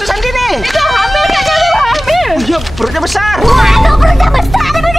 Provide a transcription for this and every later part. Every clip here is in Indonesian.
Susan gini. Itu hamil jauh. Hamil. Oh, iya, perutnya besar. Waduh, perutnya besar.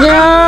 안녕.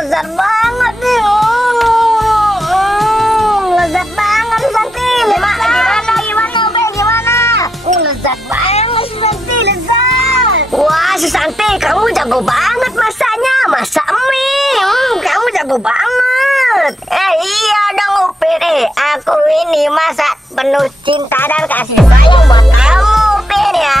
Barangnya Santi lezat. Wah, Susanti, kamu jago banget masaknya. Masak mie. Hmm, kamu jago banget. Eh, iya dong, Upir Eh, aku ini masak penuh cinta dan kasih sayang buat kamu, Upir ya.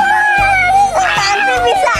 Susanti bisa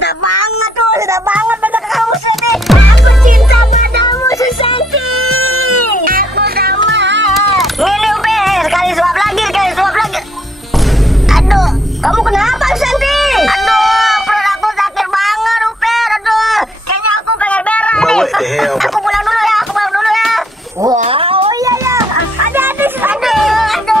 Iya. Aku pulang dulu ya, aku pulang dulu ya. Wow, oh, iya ya. Ada ada ada. Ada.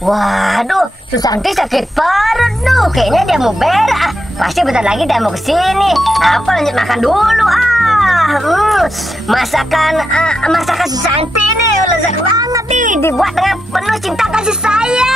Waduh, Susanti sakit parut tuh. Kayaknya dia mau berak. Ah, pasti bentar lagi dia mau ke sini. Apa lanjut makan dulu ah. Hmm. masakan ah, masakan Susanti ini lezat banget nih. Dibuat dengan penuh cinta kasih sayang.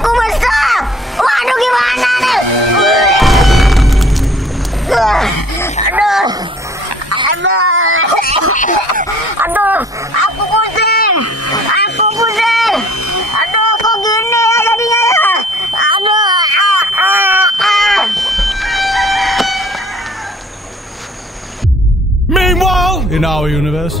Story Universe?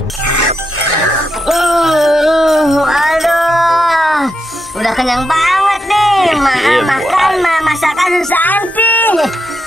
Hmm, aduh, udah kenyang banget nih. Iya, iya, makan, iya. makan, ma masakan Susanti.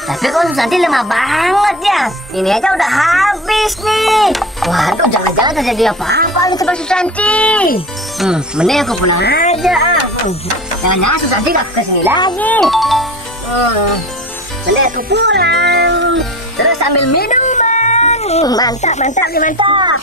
Tapi kok Susanti lemah banget ya? Ini aja udah habis nih. Waduh, jangan-jangan terjadi apa-apa nih sama Susanti. Hmm, mending aku pulang aja. Ah. Jangan-jangan Susanti gak ke sini lagi. Hmm, mending aku pulang. Terus sambil minum. Hmm, Mantap, mantap nih, mantap.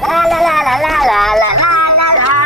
La la la la la la la la.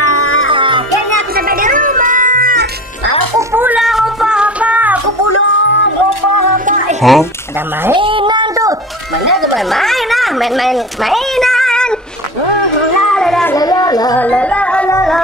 Akhirnya aku sampai di rumah. Aku pulang, opa, opa. Aku pulang, opa, opa. Eh, Ada mainan tuh. Mana tuh main mainan, main-main mainan. Hmm, La la la la la la la la la la.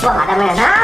Wah, ada mainan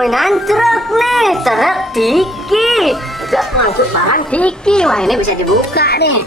mainan truk nih, truk tiki. Truk ngangkut barang tiki. Wah, ini bisa dibuka nih.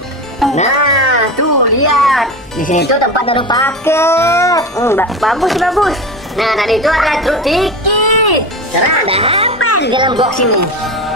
Nah, tuh lihat. Di sini tuh tempat naruh paket. Hmm, ba- bagus bagus. Nah, tadi itu ada truk tiki. Sekarang ada apa di dalam box ini?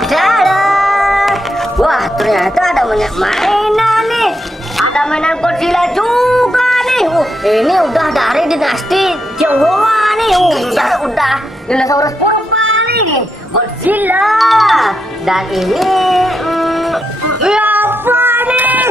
Tada! Wah, ternyata ada banyak mainan nih. Ada mainan Godzilla juga nih. Uh, ini udah dari dinasti Tionghoa nih. Uh, udah, udah dinosaurus purba Godzilla. Dan ini... Ya apa nih?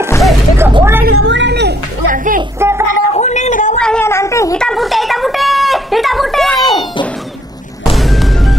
Nggak boleh, nggak boleh nih. Nanti saya kena darah kuning nggak boleh ya nanti. Hitam putih, hitam putih, hitam putih.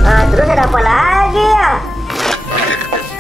Nah, terus ada apa lagi ya?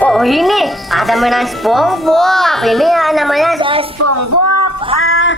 Oh ini ada mainan SpongeBob. Ini ya, namanya SpongeBob. ah,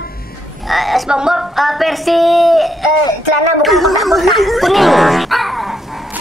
eh, SpongeBob ah, versi eh, celana bukan kotak-kotak kuning.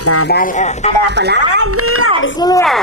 Nah dan eh, ada apa lagi ya di sini ya?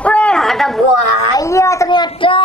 Wah ada buaya ternyata.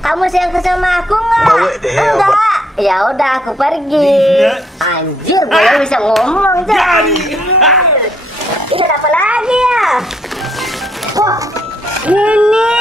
Kamu sayang sama aku nggak? Enggak. Ya udah aku pergi. Anjir buaya bisa ngomong jadi. Ini ada apa lagi ya? Wah, ini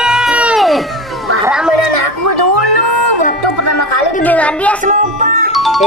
marah mainan aku dulu waktu pertama kali dibeli dia semua.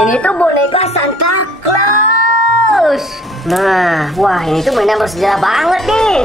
Ini tuh boneka Santa Claus. Nah, wah ini tuh mainan bersejarah banget nih.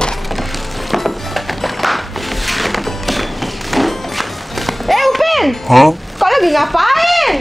Eh Upin, Huh? kau lagi ngapain?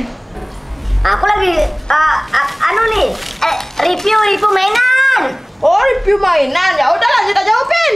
Aku lagi uh, uh, anu nih, eh, review review mainan. Oh review mainan, ya udah lanjut aja Upin.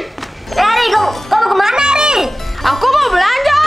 Eh, Ari, kau, kau mau ke mana, Ari? Aku mau belanja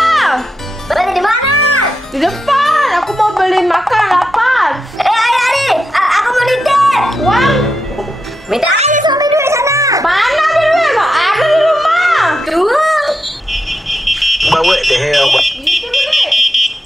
Berada di mana? di depan. Aku mau beli makan lapar. Minta aja sama dulu sana. mana dulu? Nggak ada di rumah. Tuh. Man, what the hell?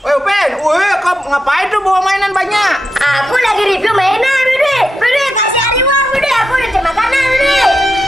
Woi Upin, woi kau ngapain tuh bawa mainan banyak? Aku lagi review mainan, Bude. Bude, kasih Ari uang, Bude. Aku udah makanan, Bude.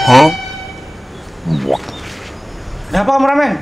Huh? Kenapa Ramen?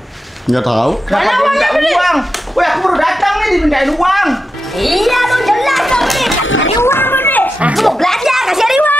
Nggak tahu. Kenapa dia minta uang? Woi aku baru datang nih dimintain uang. Iya, lu jelas dong, Bude. Kasih uang, Bude. Aku mau belanja, kasih Ari uang.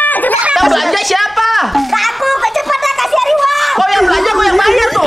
Cepat. Belanja siapa? Aku, kecepatan kasih Ari uang. Kau yang belanja kau yang bayar tuh.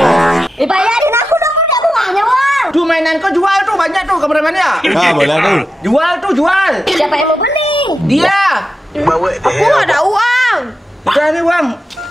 Dibayarin aku dong, nggak punya uang. Tuh mainan kau jual tuh banyak tuh kameramen ya. Ah, boleh tuh. Jual tuh jual. Siapa yang mau beli? Dia. Aku ada uang. Udah nih uang.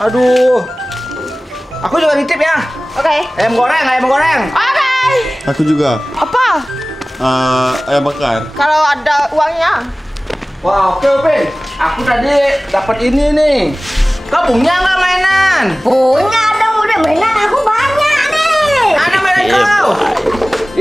Aduh. Aku juga nitip ya. Oke. Ayam goreng, ayam goreng. Oke. Aku juga. Apa? Eh, ayam bakar. Kalau ada uangnya. Wah oke Upin. Aku tadi dapat ini nih. Kau punya nggak mainan? Punya dong, Bude. Mainan aku banyak nih. Mana mainan kau?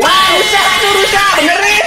Wah rusak tuh rusak. Benerin.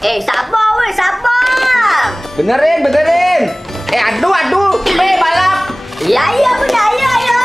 Eh, sabar, weh, sabar. Benerin, benerin. Eh aduh aduh. Eh balap. Ya, iya, Bude. Ayo, ayo.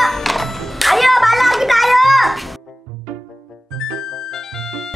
Ayo, balap kita, ayo.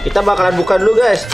Kita bakalan buka dulu guys.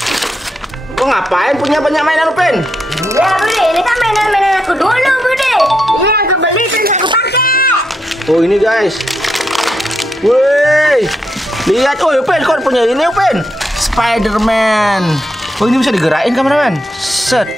Kok ngapain punya banyak mainan Upin? Ya, Bude. Ini kan mainan-mainan aku dulu, Bude. Ini yang aku beli terus aku pakai. Oh ini guys. Wih. Lihat, oh Upin, kau punya ini Upin. Spider-Man. Oh ini bisa digerakin kameramen. Set.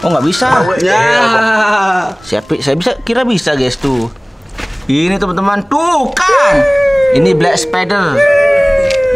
Oh nggak bisa. Hell, boy? Siapa? Saya bisa kira bisa guys tuh. Ini teman-teman tuh kan. Ini Black Spider.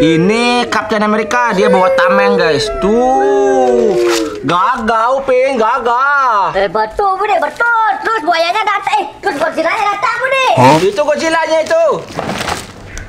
Ini Captain America dia bawa tameng guys. Tuh. Gagah Upin, gagah. Eh, betul, Bude. Betul. Terus buayanya datang. Eh, terus Godzilla-nya datang, Bude. Itu Godzilla-nya itu.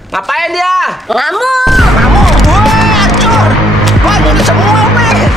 Ngapain dia? Ngamuk. Kamu, wah, hancur. Wah, ini semua, Upin.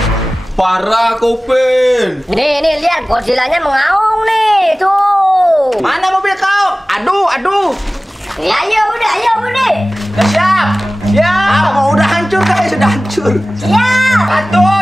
Parah Kopin. Nih, nih, lihat. Godzilla-nya mengaung nih. Tuh. Mana mobil kau? Aduh, aduh. Ya, ayo, Bude. Ayo, Bude. Siap. Ya, mau udah hancur. hancur guys, sudah hancur. Ya. Satu,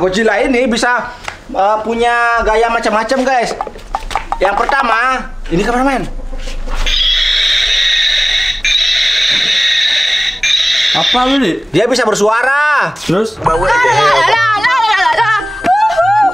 Godzilla ini bisa uh, punya gaya macam-macam, guys. Yang pertama, ini kameramen. Apa lu nih? Dia bisa bersuara. Terus?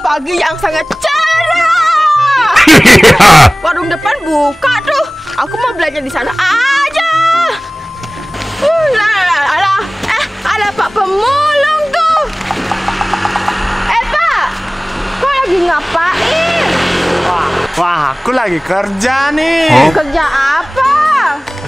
Pagi yang sangat cerah. Warung depan buka tuh. Aku mau belanja di sana aja. Uh, la la la la. Eh, ada Pak Pemulung tuh. Eh, Pak. Kau lagi ngapain? Wah, aku lagi kerja nih. Kerja apa?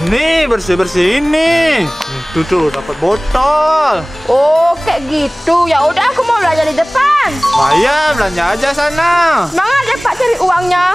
Nih, bersih-bersih ini. Tuh tuh, dapat botol. Oh, kayak gitu. Ya udah, aku mau belanja di depan. Wah, ya, belanja aja sana. Semangat ya Pak cari uangnya.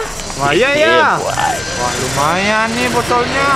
Wah, iya ya. Wah, lumayan nih botolnya.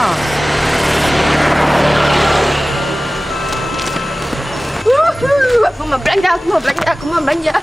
Aku mau belanja, aku mau belanja, aku mau belanja.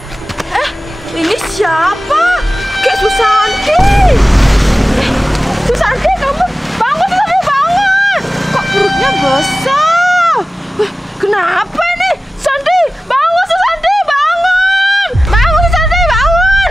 Ini siapa? Kayak Susanti. Eh, Susanti, kamu bangun, Susanti, bangun. Kok perutnya besar? Kenapa ini? Susanti, bangun, Susanti, bangun. Bangun, Susanti, bangun.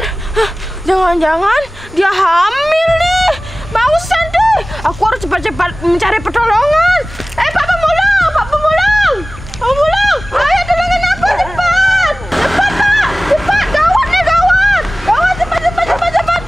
Jangan-jangan dia hamil nih. Bangun, Susanti. Aku harus cepat-cepat mencari pertolongan. Eh, Pak Pemulung, Pak Pemulung. Pak Pemulung, ayo tolongin aku cepat. Cepat, Pak. Cepat, gawat nih, gawat. Gawat, cepat, cepat, cepat, cepat.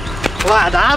Wah, ada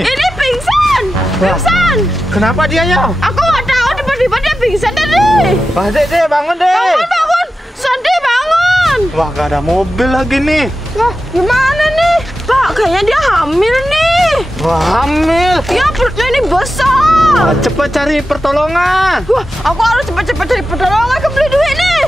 Ini pingsan. Pingsan. Kenapa dia ya? Aku nggak tahu tiba-tiba dia pingsan tadi. Wah, dek, dek, bangun dek. Bangun, bangun. Santi, bangun. Wah, gak ada mobil lagi nih. Wah, gimana nih? Pak, kayaknya dia hamil nih. Wah, hamil. Ya, perutnya ini besar. Wah, cepat cari pertolongan. Wah, aku harus cepat-cepat cari pertolongan ke beli duit nih.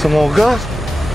Semoga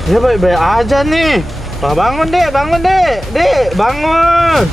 dia baik-baik aja nih. Wah, bangun dek, bangun dek. Dek, bangun.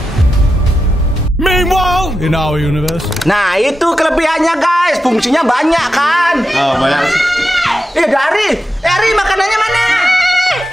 Meanwhile, in our universe. Nah, itu kelebihannya, guys. Fungsinya banyak kan? Oh, banyak sih. Eh, Dari. Eh, Ari, makanannya mana?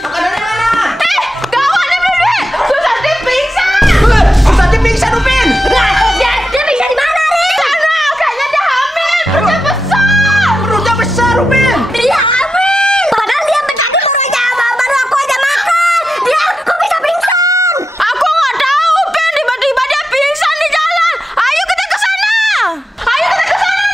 Makanannya mana? Eh, gawat nih beli duit. Susanti pingsan. Eh, Susanti pingsan, Upin.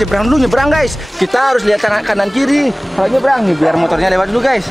Nyebrang dulu, nyebrang guys. Kita harus lihat kanan, kanan kiri. Kalau nyebrang nih, biar motornya lewat dulu guys.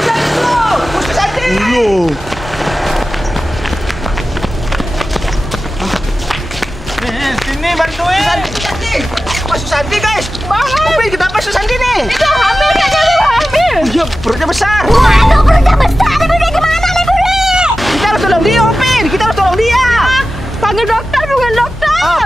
Udah dulu,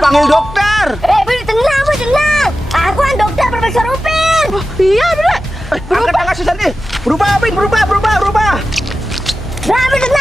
panggil dokter. Eh, Bebe, tenang, Bebe, tenang. Aku kan dokter Profesor Upin. Iya, Dede. Eh, angkat tangan Susanti. Berubah, Upin, berubah, berubah, berubah. Nah, Bebe, tenang.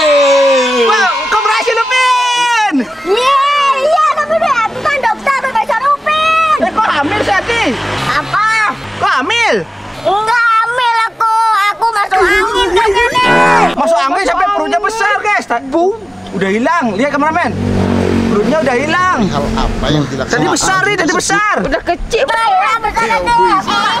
Apa yang dilaksanakan? Tadi besar nih, tadi besar. Udah kecil. Iya, besar.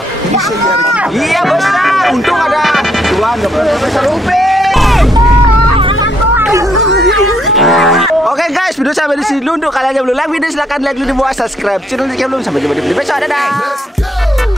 Iya besar. Untung ada dua nggak besar rupiah. Oke guys, video sampai di sini dulu. Untuk kalian yang belum like video silahkan like dulu di bawah subscribe channel jika belum. Sampai jumpa di video besok. Dadah.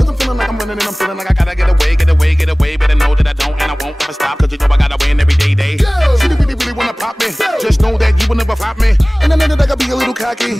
Cause I'm feeling like I'm running and I'm feeling like I gotta get away, get away, get away. Better know that I don't and I won't ever stop. Cause you know I gotta win every day, day. See, they really, really wanna pop me. Just know that you will never flop me. And I know that I gotta be a little cocky.